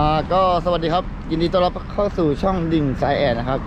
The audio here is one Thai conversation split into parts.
อ่าก็สวัสดีครับ ยินดีต้อนรับเข้าสู่ช่องดิ่งสายแอดนะครับ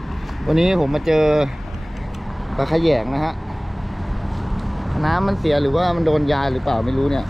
วันนี้ผมมาเจอปลาขยงนะฮะน้ำมันเสียหรือว่ามันโดนยาหรือเปล่าไม่รู้เนี่ย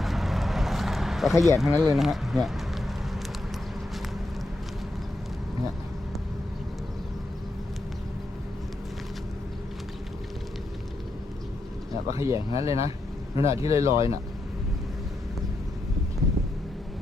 ปลาขยงทั้งนั้นเลยนะฮะเนี่ยเนี่ยเนี่ยปลาขยงทั้งนั้นเลยนะนั่นแหะที่ลอยๆน่ะ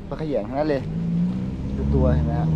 ปลาขยงทั้งนั้นเลย ดูตัวเห็นไหมฮะ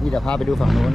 นี่เดี๋ยวพาไปดูฝั่งนู้น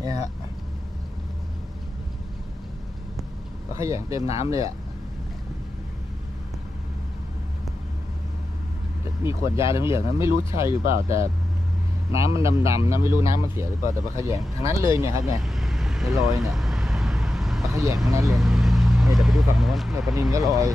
เนี่ยฮะก็ขยงเต็มน้ำเลยอะมีขวดยาเหลืองๆนะไม่รู้ใช่หรือเปล่า แต่น้ำมันดำๆนะไม่รู้น้ำมันเสียหรือเปล่าแต่ปลาขยงทั้งนั้นเลยเนี่ยครับเนี่ยลอยเนี่ย ปลาขยงทั้งนั้นเลยเดี๋ยวไปดูฝั่งโน้นเนี่ยปลานินก็ลอย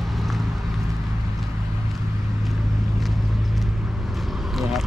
นี่ครับ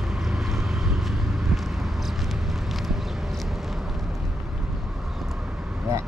เนี่ย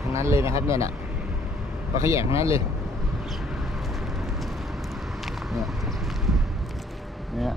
ทั้งนั้นเลยนะครับเนี่ยน่ะปลาขยงทั้งนั้นเลยเนี่ยเนี่ย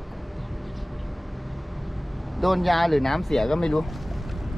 โดนยาหรือน้ำเสียก็ไม่รู้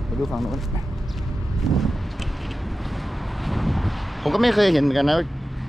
ไปดูฝั่งนู้น ผมก็ไม่เคยเห็นเหมือนกันนะ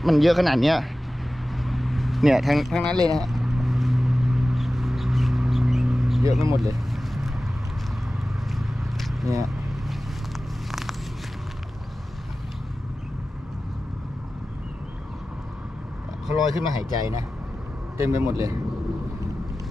มันเยอะขนาดเนี้ย เนี่ยทั้งทั้งนั้นเลยนะฮะ เยอะไปหมดเลย เนี่ยเขาลอยขึ้นมาหายใจนะ เต็มไปหมดเลย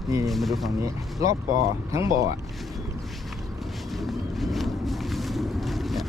นี่มาดูฝั่งนี้ รอบบ่อทั้งบ่ออะเนี่ย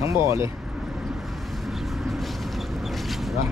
ทั้งบ่อเลยนะ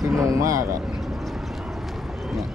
คืองงมากอะเนี่ย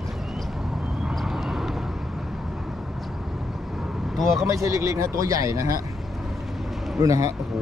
ตัวก็ไม่ใช่เล็กๆนะ ตัวใหญ่นะฮะ ดูนะฮะ โอ้โห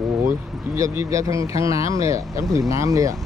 ยิบยับยิบยับทั้งทั้งน้ำเลยอะทั้งผืนน้ำเลยอะ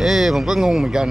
เอ๊ผมก็งงเหมือนกัน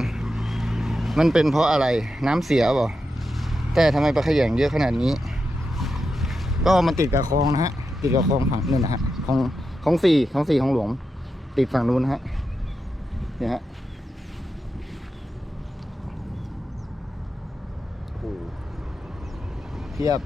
มันเป็นเพราะอะไร น้ำเสียเปล่แต่ทำไมปลาขยงเยอะขนาดนี้ ก็มันติดกับคลองนะฮะ ติดกับคลองฝั่งนู่นนะฮะ ของของสี่ของสี่ของหลวง ติดฝั่งนู้นนะฮะ เนี่ยฮะโอ้โหเทียบ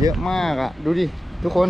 เยอะมากอะ่ะ ดูดิ ทุกคน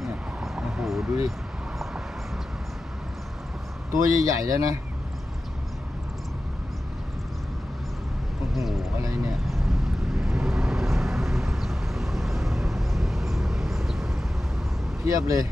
เนี่ยโอ้โห ดูดิ ตัวใหญ่ ๆ แล้วนะ โอ้โห อะไรเนี่ยเทียบเลย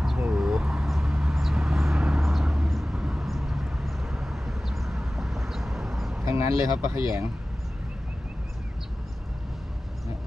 โอ้โห ทั้ง นั้นเลยครับปลาขยงเนี่ย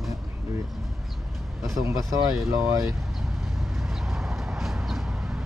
เนี่ยดูปลาทรงปลาสร้อยลอย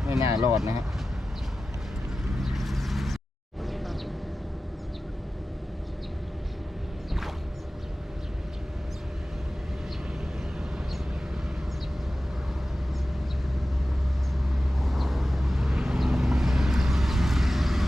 ไม่น่ารอดนะครับ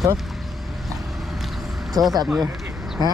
โทรโทรศัพท์อยู่ฮะ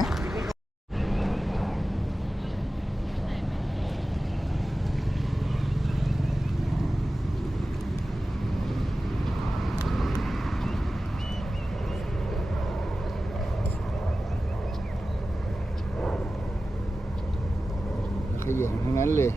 ขยันทั้งนั้นเลย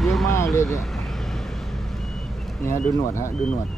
เยอะมากเลยเนี่ย เนี่ยดูหนวดฮะ ดูหนวด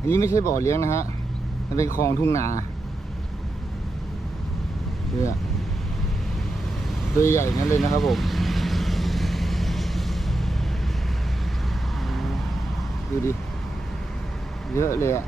อันนี้ไม่ใช่บ่อเลี้ยงนะฮะ มันเป็นคลองทุ่งนาเนี่ยตัวใหญ่ๆนั่นเลยนะครับผม ดูดิ เยอะเลยอะ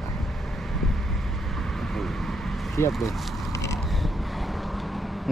เทียบเลย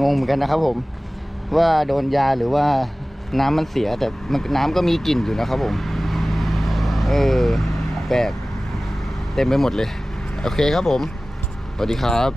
งงเหมือนกันนะครับผม ว่าโดนยาหรือว่าน้ำมันเสียแต่มันน้ำก็มีกลิ่นอยู่นะครับผม เออ แปลก เต็มไปหมดเลย โอเคครับผม สวัสดีครับ